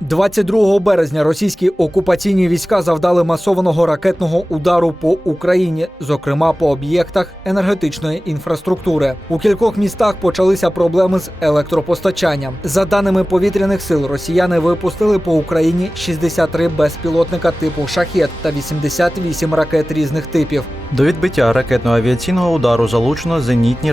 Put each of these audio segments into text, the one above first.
22 березня російські окупаційні війська завдали масованого ракетного удару по Україні, зокрема по об'єктах енергетичної інфраструктури. У кількох містах почалися проблеми з електропостачанням. За даними повітряних сил, росіяни випустили по Україні 63 безпілотника типу шахет та 88 ракет різних типів. До відбиття ракетного авіаційного удару залучено зенітні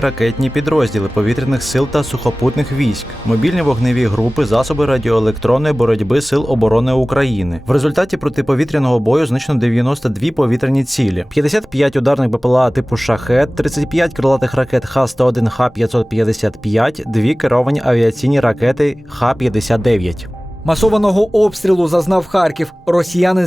ракетні підрозділи повітряних сил та сухопутних військ, мобільні вогневі групи, засоби радіоелектронної боротьби сил оборони України. В результаті протиповітряного бою знищено 92 повітряні цілі, 55 ударних БПЛА типу шахет, 35 крилатих ракет Х-101, Х-555, дві керовані авіаційні ракети Х-59. Масованого обстрілу зазнав Харків. Росіяни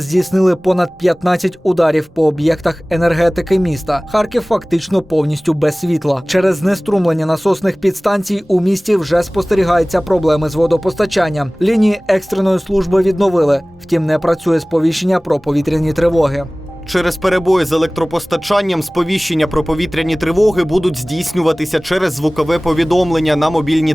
здійснили понад 15 ударів по об'єктах енергетики міста. Харків фактично повністю без світла. Через знеструмлення насосних підстанцій у місті вже спостерігаються проблеми з водопостачанням. Лінії екстреної служби відновили. Втім, не працює сповіщення про повітряні тривоги. Через перебої з електропостачанням сповіщення про повітряні тривоги будуть здійснюватися через звукове повідомлення на мобільні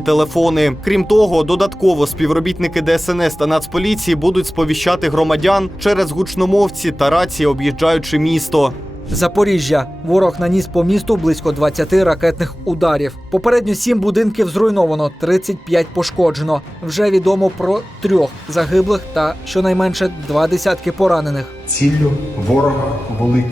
телефони. Крім того, додатково співробітники ДСНС та Нацполіції будуть сповіщати громадян через гучномовці та рації, об'їжджаючи місто. Запоріжжя. Ворог наніс по місту близько 20 ракетних ударів. Попередньо сім будинків зруйновано, 35 пошкоджено. Вже відомо про трьох загиблих та щонайменше два десятки поранених. Ціллю ворога були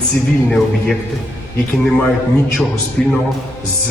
цивільні об'єкти, які не мають нічого спільного з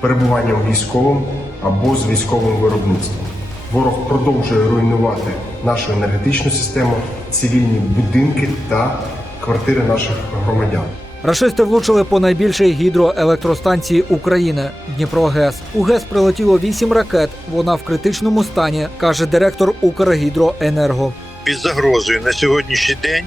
перебуванням військовим або з військовим виробництвом. Ворог продовжує руйнувати нашу енергетичну систему, цивільні будинки та квартири наших громадян. Рашисти влучили по найбільшій гідроелектростанції України Дніпрогес. У ГЕС прилетіло вісім ракет. Вона в критичному стані, каже директор Укргідроенерго. під загрозою на сьогоднішній день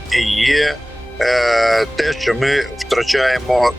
є е, те, що ми втрачаємо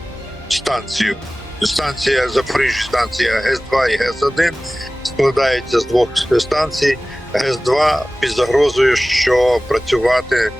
станцію. Станція Запоріжжя, станція ГЕС-2 і ГЕС-1 складається з двох станцій. ГЕС-2 під загрозою, що працювати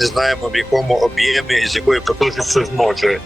не знаємо в якому об'ємі і з якої потужністю зможе.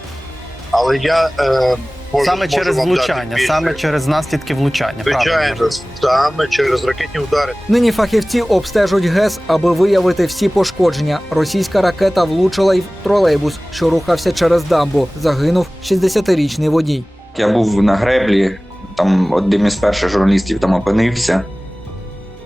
Але я е, можу, Саме можу через вам влучання, більше. саме через наслідки влучання. звичайно, саме через ракетні удари. Нині фахівці обстежують ГЕС, аби виявити всі пошкодження. Російська ракета влучила й в тролейбус, що рухався через дамбу. Загинув 60-річний водій. Я був на греблі, там одним із перших журналістів там опинився.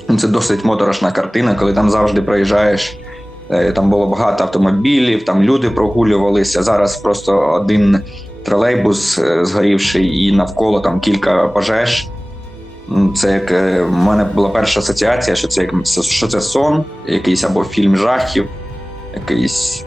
Ну, Це досить моторошна картина, коли там завжди проїжджаєш. Е, Там було багато автомобілів, там люди прогулювалися. Зараз просто один тролейбус е, згорівший, і навколо там кілька пожеж. Це як е, в мене була перша асоціація, що це як що це сон, якийсь або фільм жахів, якийсь.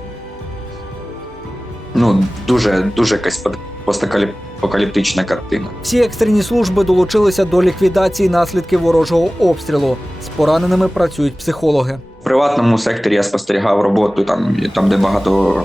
Ну, дуже, дуже якась постапокаліптична картина. Всі екстрені служби долучилися до ліквідації наслідків ворожого обстрілу. З пораненими працюють психологи. Приватному секторі я спостерігав роботу там, там де багато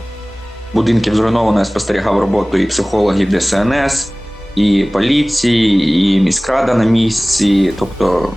будинків зруйновано, я спостерігав роботу і психологів ДСНС, і поліції, і міськрада на місці. Тобто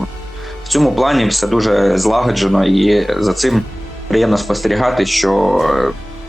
в цьому плані все дуже злагоджено, і за цим приємно спостерігати, що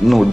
ну,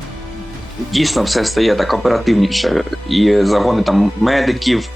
дійсно все стає так оперативніше. І загони там медиків,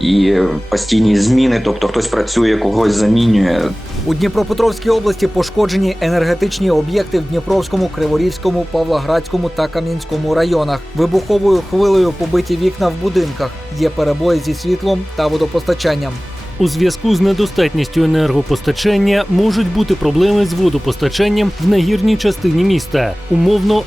і постійні зміни, тобто хтось працює, когось замінює. У Дніпропетровській області пошкоджені енергетичні об'єкти в Дніпровському, Криворівському, Павлоградському та Кам'янському районах. Вибуховою хвилею побиті вікна в будинках. Є перебої зі світлом та водопостачанням. У зв'язку з недостатністю енергопостачання можуть бути проблеми з водопостачанням в нагірній частині міста, умовно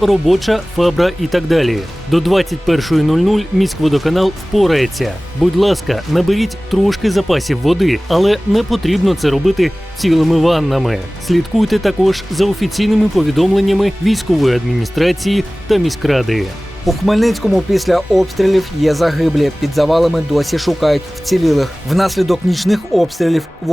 робоча, фабра і так далі. До 21.00 міськводоканал впорається. Будь ласка, наберіть трошки запасів води, але не потрібно це робити цілими ваннами. Слідкуйте також за офіційними повідомленнями військової адміністрації та міськради. У Хмельницькому після обстрілів є загиблі. Під завалами досі шукають вцілілих. Внаслідок нічних обстрілів в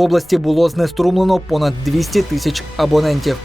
області було знеструмлено понад 200 тисяч абонентів.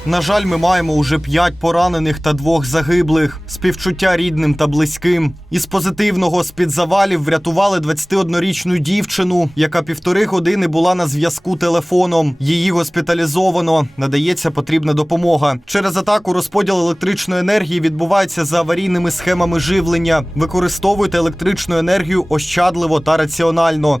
На жаль, ми маємо уже п'ять поранених та двох загиблих. Співчуття рідним та близьким. Із позитивного з-під завалів врятували 21-річну дівчину, яка півтори години була на зв'язку телефоном. Її госпіталізовано. Надається потрібна допомога. Через атаку розподіл електричної енергії відбувається за аварійними схемами живлення. Використовуйте електричну енергію ощадливо та раціонально.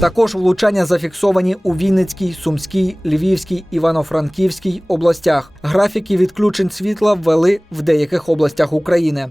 Також влучання зафіксовані у Вінницькій, Сумській, Львівській, Івано-Франківській областях. Графіки відключень світла ввели в деяких областях України.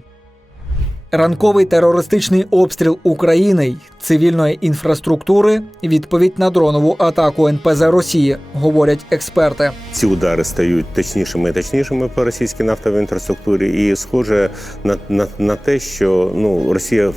Ранковий терористичний обстріл України й цивільної інфраструктури відповідь на дронову атаку НПЗ Росії, говорять експерти. ці удари стають точнішими і точнішими по російській нафтовій інфраструктурі, і схоже на, на, на те, що ну Росія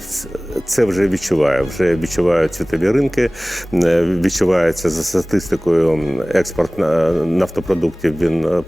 це вже відчуває. Вже відчувають світові ринки, е, відчувається за статистикою експорт на- нафтопродуктів. Він е,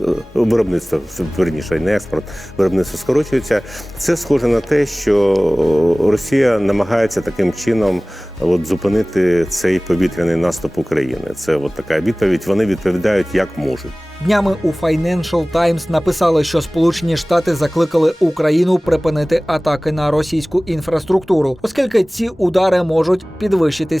виробництво верніше, не експорт, виробництво скорочується. Це схоже на те, що Росія намагається таким чином от зупинити цей повітряний наступ України. Це от така відповідь. Вони відповідають як можуть. Днями у Financial Times написали, що Сполучені Штати закликали Україну припинити атаки на російську інфраструктуру, оскільки ці удари можуть підвищити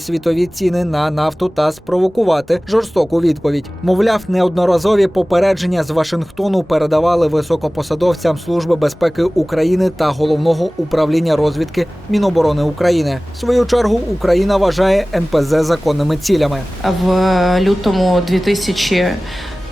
світові ціни на нафту та спровокувати жорстоку відповідь. Мовляв, неодноразові попередження з Вашингтону передавали високопосадовцям Служби безпеки України та головного управління розвідки Міноборони України. В свою чергу Україна вважає НПЗ законними цілями. в лютому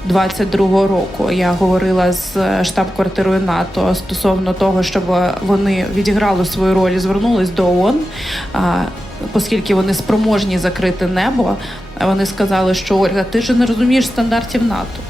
2022 року. Я говорила з штаб-квартирою НАТО стосовно того, щоб вони відіграли свою роль і звернулись до ООН. Оскільки вони спроможні закрити небо, вони сказали, що Ольга, ти ж не розумієш стандартів НАТО.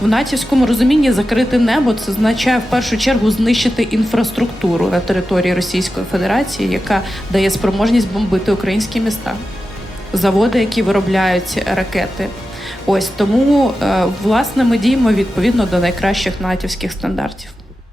В натівському розумінні закрити небо це означає в першу чергу знищити інфраструктуру на території Російської Федерації, яка дає спроможність бомбити українські міста заводи, які виробляють ракети. Ось тому е, власне ми діємо відповідно до найкращих натівських стандартів.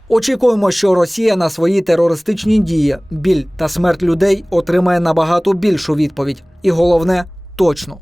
Очікуємо, що Росія на свої терористичні дії, біль та смерть людей отримає набагато більшу відповідь, і головне точно.